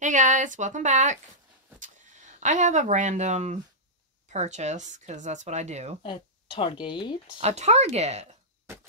Hey guys, welcome back. I have a random purchase because that's what I do. At Target. A Target.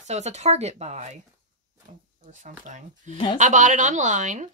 So it's a Target buy oh, or something. Yes, I bought it online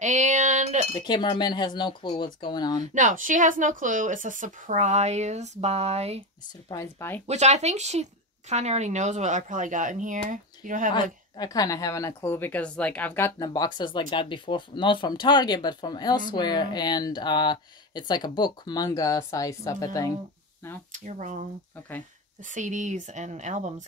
and The cameraman has no clue what's going on. no, she has no clue. It's a surprise buy, A Surprise buy. which I think she kind of already knows what I probably got in here. You don't have I, like I kind of haven't a clue because like I've gotten the boxes like that before, not from Target but from elsewhere, Mhm. and uh, it's like a book manga size type of thing. No, No, You're wrong. okay. The CDs and albums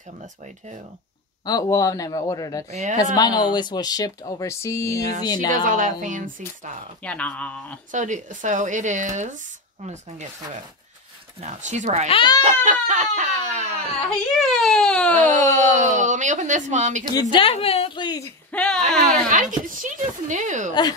come this way too. Oh well, I've never ordered it Yeah. because mine always was shipped overseas. Yeah, she know. does all that fancy stuff. Yeah, no. So, do, so it is. I'm just gonna get to it. No, she's right. Ah, you. oh, let me open this one because You definitely. I I she just knew.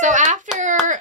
so after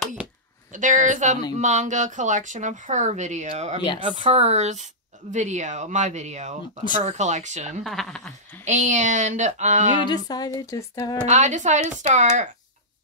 there's a manga collection of her video. I mean, Yes. of hers video, my video, her collection, and um, you decided to start. I decided to start.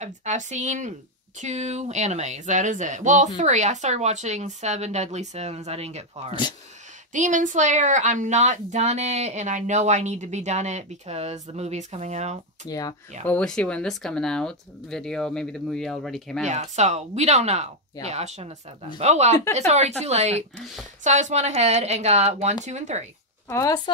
I've, I've seen two animes. That is it. Well, Mhm. three. I started watching Seven Deadly Sins. I didn't get far. Demon Slayer. I'm not done it, and I know I need to be done it because the movie is coming out. Yeah. Yeah. Well, we'll see when this coming out. Video, maybe the movie already came out. Yeah. So we don't know. Yeah. Yeah. I shouldn't have said that. But oh well, it's already too late. So I just went ahead and got one, two, and three. Awesome.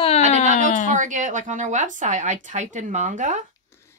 I did not know Target, like on their website. I typed in manga,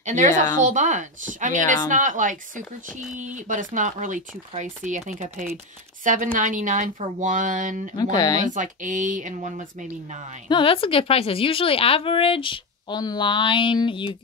and there's a whole bunch. I mean, Yeah. it's not like super cheap, but it's not really too pricey. I think I paid seven ninety nine for one. Okay. One was like eight, and one was maybe nine. No, that's a good prices. Usually, average online you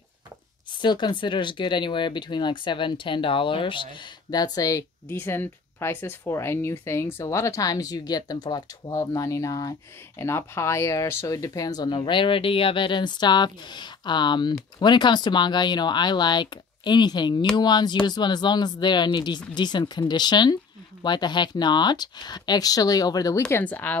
still considers good anywhere between like seven ten dollars. Okay. That's a decent prices for a new things. A lot of times you get them for like twelve ninety nine and up higher. So it depends on the rarity of it and stuff. Yeah. Um, when it comes to manga, you know, I like anything new ones, used one, as long as they're in a de- decent condition. Why the heck not? Actually, over the weekends, I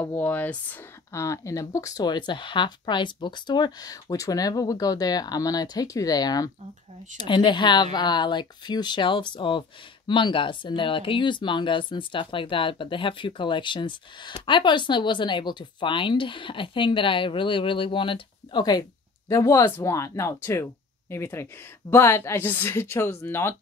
was uh, in a bookstore. It's a half price bookstore, which whenever we go there, I'm gonna take you there. Okay. should And they have uh, like few shelves of mangas, and they're like a used mangas and stuff like that. But they have few collections. I personally wasn't able to find a thing that I really, really wanted. Okay, there was one, no, two, maybe three, but I just chose not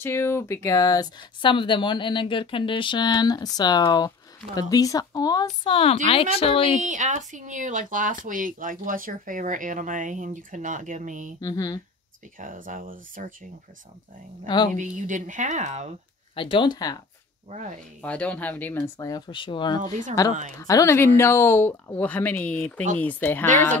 to because some of them weren't in a good condition. So, Well, but these are awesome. Do you I remember actually. me asking you like last week, like, what's your favorite anime, and you could not give me? hmm It's because I was searching for something that Oh. maybe you didn't have. I don't have. Right. I don't have Demon Slayer for sure. No, these are I don't. mine. so I don't even know well, how many thingies they have. There's a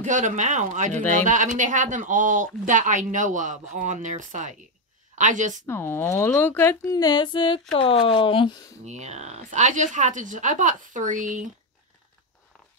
good amount. I Do do know that. I mean, they had them all that I know of on their site. I just, Oh, look at Nezuko. yes, I just had to. Just, I bought three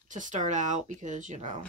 to start out because you know,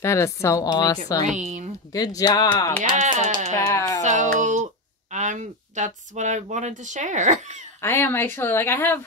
That is so awesome. Good job. Yeah. I'm so proud. So I'm. That's what I wanted to share. I am actually like I have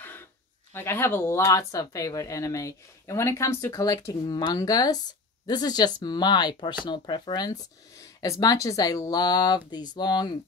like I have lots of favorite anime. And when it comes to collecting mangas, this is just my personal preference. As much as I love these long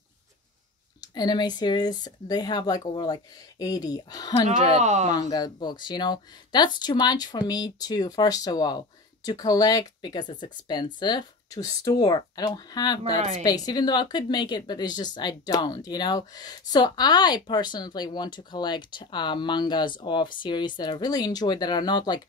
anime series, they have like over like 80, 100 Oh. manga books, you know. That's too much for me to first of all to collect because it's expensive to store i don't have that Right. space even though i could make it but it's just i don't you know so i personally want to collect uh, mangas of series that i really enjoy that are not like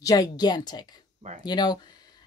gigantic Right. you know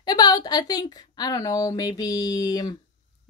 about i think i don't know maybe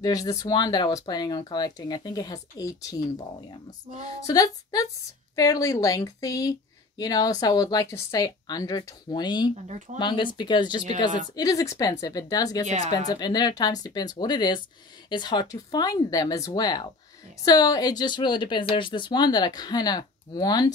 there's this one that i was planning on collecting. I think it has 18 volumes. So that's that's fairly lengthy you know so i would like to say under 20 under twenty? mangas because just because it's it is expensive. It does get Yeah. expensive and there are times depends what it is it's hard to find them as well. Yeah. so it just really depends. There's this one that i kind of want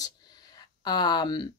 um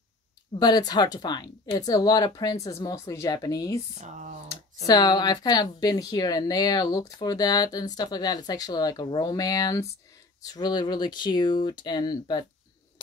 but it's hard to find. It's a lot of prints is mostly japanese. Oh. So oh. i've kind of been here and there looked for that and stuff like that. It's actually like a romance. It's really really cute and but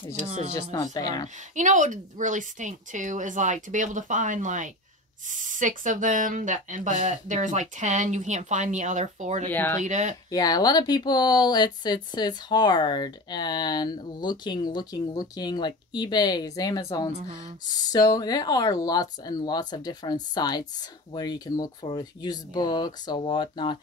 it's just it's Oh, just not there. You know what would really stink too is like to be able to find like six of them that and but there's like 10 you can't find the other four to Yeah. complete it Yeah, a lot of people it's it's it's hard and looking looking looking like eBay's, Amazon's. Mhm. So there are lots and lots of different sites where you can look for used Yeah. books or whatnot.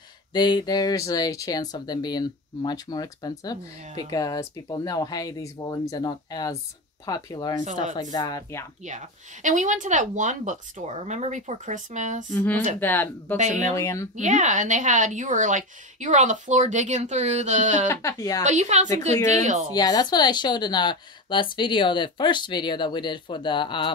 They there's a chance of them being much more expensive Yeah. because people know hey these volumes are not as popular and So stuff like that. Yeah. yeah and we went to that one bookstore remember before christmas Mhm, was it that books a Bam? million? Mhm. yeah and they had you were like you were on the floor digging through the yeah. but you found the some good deals Yeah, that's what I showed in our last video, the first video that we did for the uh,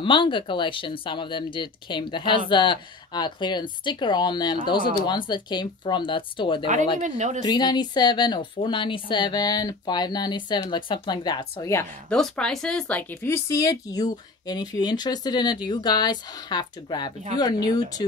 manga collection. Some of them did came that has the Okay. uh, clearance sticker on them. Those are the Oh. ones that came from that store. They i were didn't like even notice three the- or four ninety seven, five ninety seven, like something like that. So yeah, Yeah. those prices, like if you see it, you and if you're interested in it, you guys have to grab. You If you are new it. to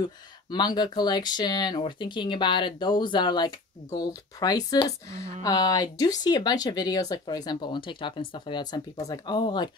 manga collection or thinking about it, those are like gold prices. Mhm. Uh, I do see a bunch of videos, like for example on TikTok and stuff like that. Some people's like, oh, like,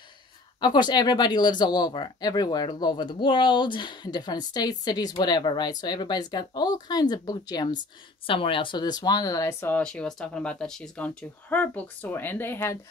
of course, everybody lives all over, everywhere, all over the world, different states, cities, whatever, right? So everybody's got all kinds of book gems somewhere else. So this one that I saw, she was talking about that she's gone to her bookstore and they had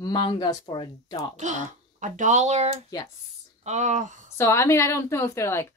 mangas for a dollar. a dollar yes. oh So I mean, I don't know if they're like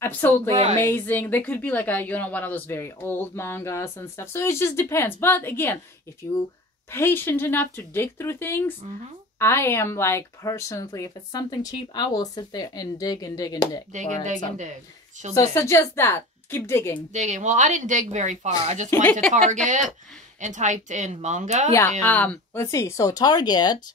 absolutely Right. amazing. They could be like a you know one of those very old mangas and stuff. So it just depends. But again, if you patient enough to dig through things, mhm. I am like personally, if it's something cheap, I will sit there and dig and dig and dig. dig and dig and dig She'll So dig. suggest that. Keep digging. digging. Well, I didn't dig very far. I just went to Target and typed in manga. Yeah. and- Um. Let's see. So Target.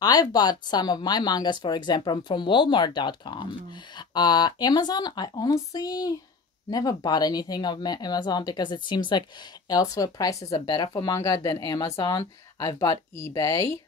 I've bought some of my mangas, for example, from Walmart.com. Mhm. Uh, Amazon, I honestly never bought anything of Ma- Amazon because it seems like elsewhere prices are better for manga than Amazon. I've bought eBay.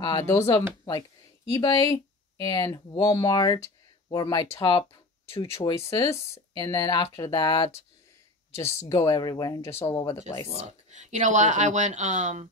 Uh, Mhm. those are like eBay and Walmart were my top two choices, and then after that, just go everywhere and just all over the Just place. look. You know what? I went. Um,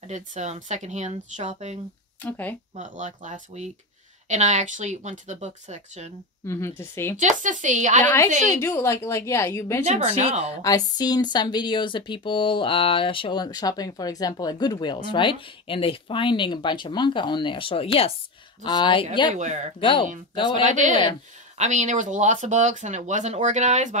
I did some secondhand shopping, Okay. what, like last week, and I actually went to the book section mm-hmm, to see. just to see. I yeah, I actually think, do like like yeah. You You mentioned never see, know. I've seen some videos of people uh show, shopping, for example, at Goodwills, Mhm. right? And they finding a bunch of manga on there. So yes, Just, I- like, yep. go I mean, that's go what everywhere. I did. I mean, there was lots of books and it wasn't organized, but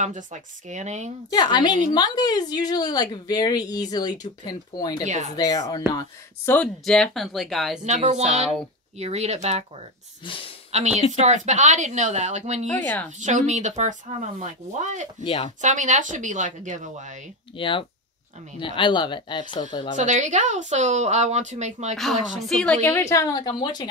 I'm just like scanning. Yeah, I mean, manga is usually like very easily to pinpoint if Yes. it's there or not. So definitely, guys, Number one, so. you read it backwards. I mean, it starts, but I didn't know that. Like when you Oh, yeah. showed Mhm. me the first time, I'm like, what? Yeah, So I mean, that should be like a giveaway. yeah. I mean, No, I love it. I absolutely love so it. So there you go. So I want to make my Ah, collection. see, like every time, like I'm watching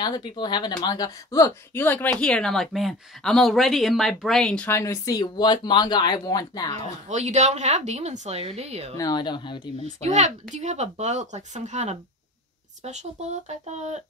other people having a manga. Look, you like right here, and I'm like, man, I'm already in my brain trying to see what manga I want Yeah. now. Well, you don't have Demon Slayer, do you? No, I don't have Demon Slayer. You have? Do you have a book like some kind of special book? I thought.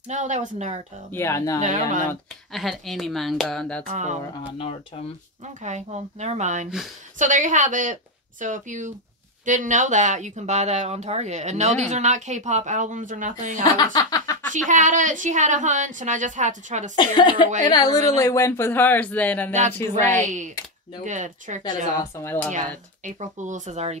No, that was Naruto. Yeah, no, Never yeah, mind. not. I had any manga, and that's for Um, uh, Naruto. Okay, well, never mind. so there you have it. So if you didn't know that, you can buy that on Target. And no, Yeah. these are not K-pop albums or nothing. I was, she had a she had a hunch, and I just had to try to steer her away. and I literally went with hers then, and then That's she's like, great. nope. Good trick. That is awesome. I love yeah, it. April Fools has already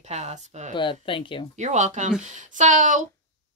passed, but, But thank you. you're welcome. so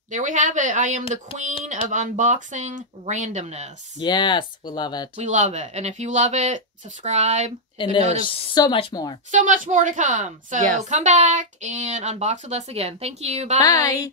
there we have it. I am the queen of unboxing randomness. Yes, we love it. We love it. And if you love it, subscribe. and the there's so much more. So much more to come. So Yes. come back and unbox with us again. Thank you. Bye. Bye.